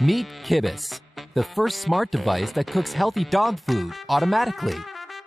Meet Kibus, the first smart device that cooks healthy dog food automatically.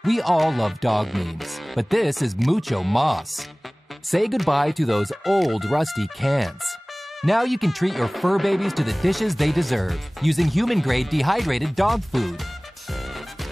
We all love dog memes, but this is mucho mas. Say goodbye to those old rusty cans. Now you can treat your fur babies to the dishes they deserve using human-grade dehydrated dog food.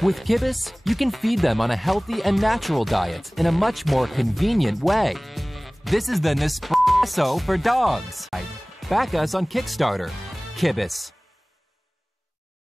With Kibus, you can feed them on a healthy and natural diet in a much more convenient way. This is the Nespresso for dogs. Back us on Kickstarter. Kibus.